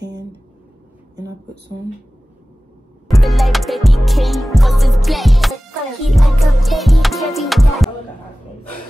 hand and I put some. like baby king versus black. He like a baby carry that.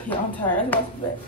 Yeah, I'm tired. That's my back.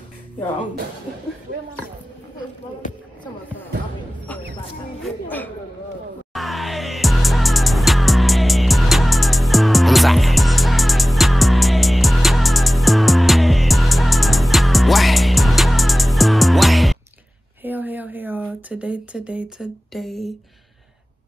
Today, today, today,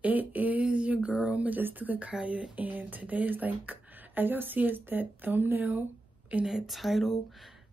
it is your girl Majestic Akiyah, and today is like, as y'all see, it's that thumbnail and that title.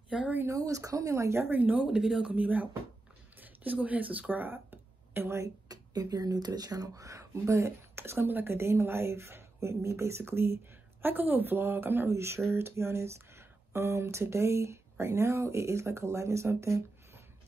Y'all already know what's coming. Like, y'all already know what the video is gonna be about. Just go ahead and subscribe and like if you're new to the channel. But it's gonna be like a day in the life with me, basically, like a little vlog. I'm not really sure to be honest. Um, today, right now, it is like 11 something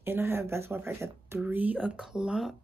and I have basketball practice at three o'clock.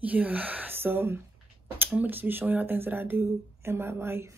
Yeah, so I'm gonna just be showing y'all things that I do in my life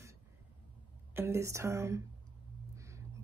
in this time.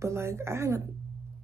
But like I haven't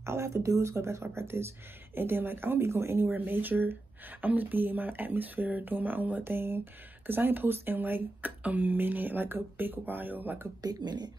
all I have to do is go to basketball practice and then like I won't be going anywhere major. I'm just be in my atmosphere doing my own little thing. Cause I ain't post in like a minute, like a big while, like a big minute.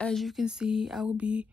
As you can see, I will be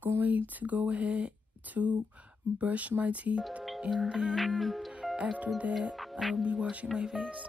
going to go ahead to brush my teeth and then after that I'll be washing my face.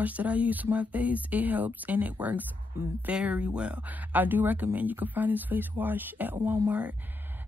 Wash that I use for my face. It helps and it works very well. I do recommend you can find this face wash at Walmart.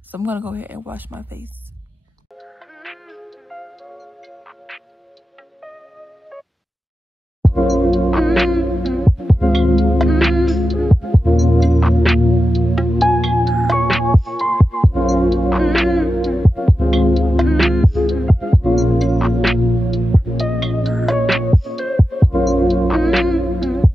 So I'm gonna go ahead and wash my face.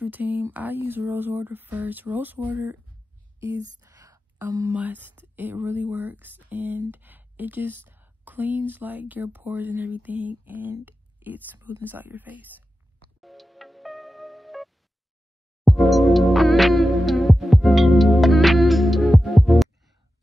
Routine, I use rose water first. Rose water is a must. It really works and it just cleans like your pores and everything and it smoothens out your face.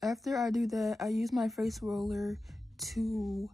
After I do that, I use my face roller to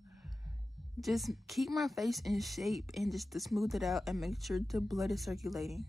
just keep my face in shape and just to smooth it out and make sure the blood is circulating.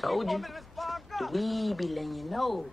Told you. The weed be letting you know.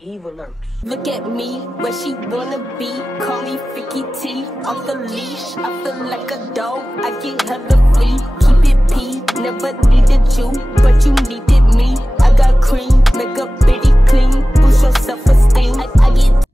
Evil lurks. Look at me, where she wanna be. Call me Freaky T. Off the leash, I feel like a dog. I get her the flea. Keep it P. Never needed you, but you needed me. I got cream, make a pretty clean. Boost your self-esteem. I, I get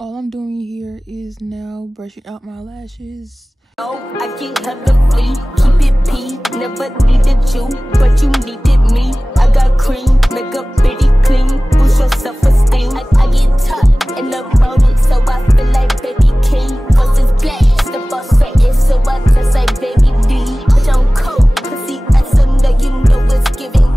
All I'm doing here is now brushing out my lashes. Oh, I get her the flea. Keep it P. Never needed you, but you needed me. I got cream, make a pretty clean. Boost your self-esteem. I, I get tucked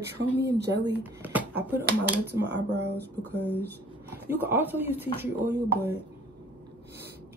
petroleum jelly. I put it on my lips and my eyebrows because you can also use tea tree oil, but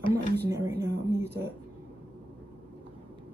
I'm not using it right now. I'm gonna use that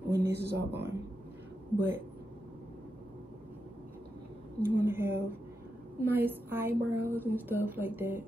when this is all gone. But you want to have nice eyebrows and stuff like that.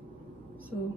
So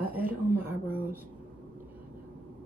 I added on my eyebrows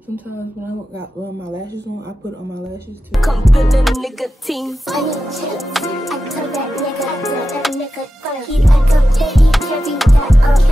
Sometimes when I got run my lashes on, I put on my lashes too. Come build a nigga team. I need chips. I told that nigga, I told that nigga, gonna like a baby, carry that up.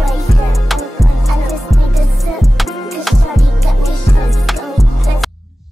I know nigga sip, cause shawty got me shoes.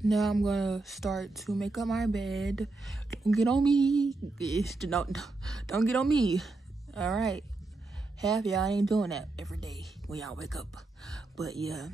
Now I'm gonna start to make up my bed. Don't get on me. It's- Don't, don't get on me. All right. Half y'all ain't doing that every day when y'all wake up. But yeah,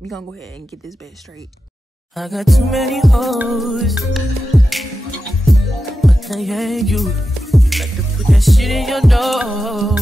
we gonna go ahead and get this bed straight. I got too many hoes, but they ain't you. You like to put that shit in your nose,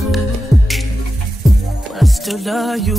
but I still love you.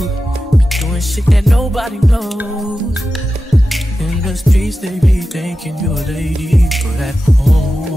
Be doing shit that nobody knows. In the streets, they be thinking you're a lady, but at home.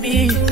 Me.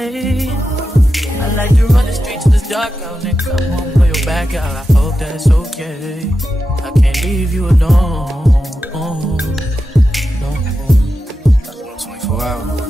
Day. I like to run the streets till it's dark out and come home for your back out. I hope that's okay. I can't leave you alone. No. 24 hours.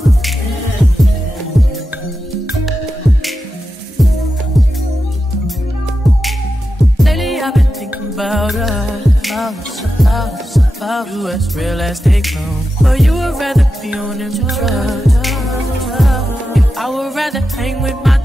Lately I've been thinking about us. Us, us, about you as real as they come. But you would rather be on them drugs.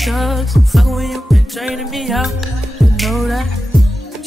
Thugs. Fuck when you been draining me out. You know that.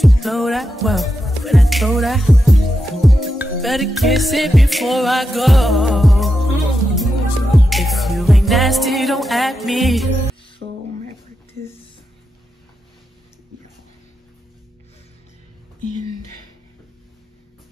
You know that well. Better throw that. Better kiss it before I go. If you ain't nasty, don't at me. So. And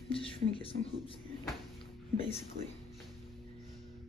I'm just trying to get some hoops in, basically.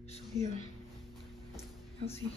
So yeah, I'll see.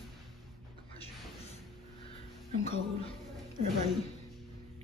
My shoes. I'm cold. Everybody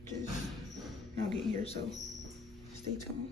just now get here, so stay tuned.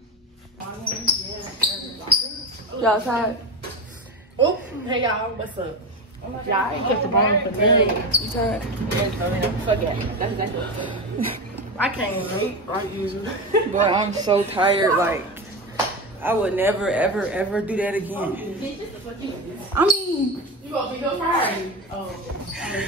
Y'all tired? Oh, hey y'all, what's up? Oh y'all I ain't kept the bone for days. You tired? Fuck it. That's exactly what I can't wait like usually. Boy, I'm so tired. Like, I would never, ever, ever do that again. I mean, You gonna be here Friday? Oh,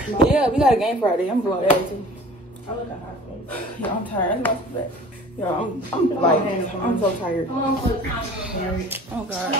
Yeah, we got a game Friday. I'm going there too. I look at my face. Yeah, I'm tired. That's my bad. Yeah, I'm, I'm like, I'm so tired. Oh God.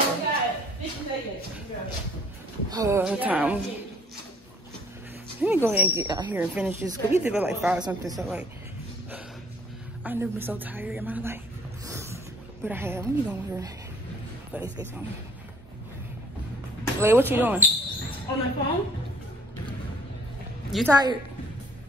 Uh, time. Let me go ahead and get out here and finish this. Cause we did it like five something. So like, I never been so tired in my life. But I have. Let me go over here. Put this face on. Lay, what you doing? On my phone? You tired?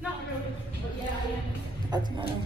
Not really. But yeah, I think I know.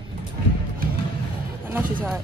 I know she's tired.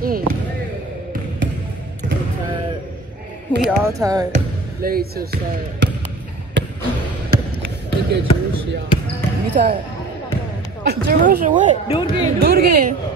Mm. We all tired. Late to start. Uh, look at Jerusalem. You tired? Jerusha, what? Do it again. Do it again.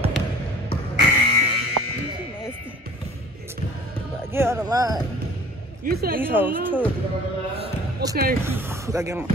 She nasty. But Get on the line. You said These you hoes don't too. Okay. We gotta get them.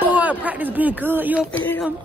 Boy, practice been good. You feel me?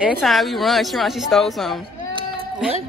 Every time we run, she run, she stole something. What?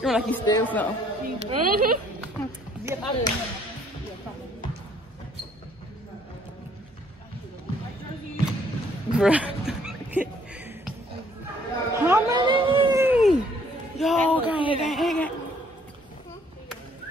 You run like you stole something. Mm-hmm. Bruh. How many? Yo, gang, gang, gang, gang.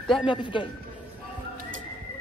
That me up if you gay.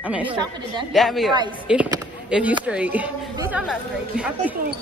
I mean, straight. That me up if if you straight. Bitch, I'm not straight. I think you.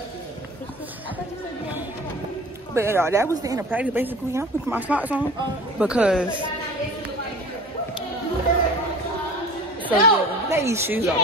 But y'all, that was the end of practice basically. I'm putting my socks on because. So yeah, let these shoes on.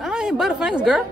I ain't butterfingers, girl.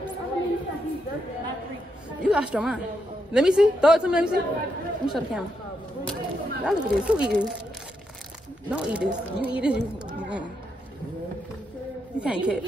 You lost your mind. Let me see. Throw it to me. Let me see. Let me show the camera. Y'all look at this. Who eat this? Don't eat this. You eat it, You, mm. you can't catch.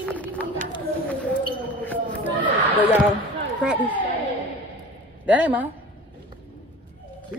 But y'all, practice. That ain't mine.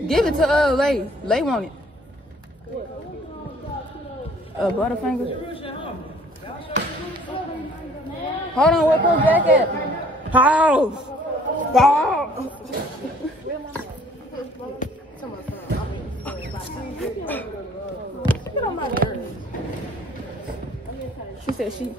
Give it to uh Lay. Lay want it. Uh, Butterfinger. Hold on, what's your jacket? Pause. Pause. get on my nerves. She said she.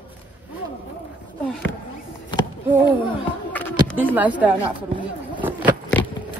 Oh. This lifestyle not for weak.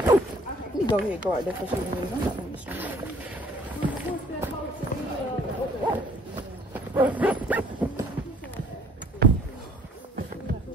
Let me go ahead and out there for shooting movies. I'm not be strong.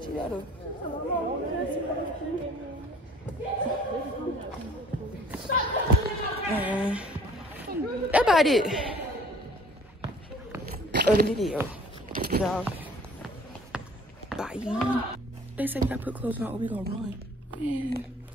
She got. Mm. That about it other video. Y'all. Bye. They say we gotta put clothes on or we gonna run. Man.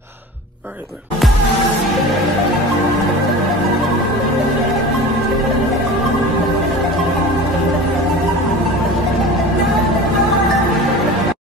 All right, bro.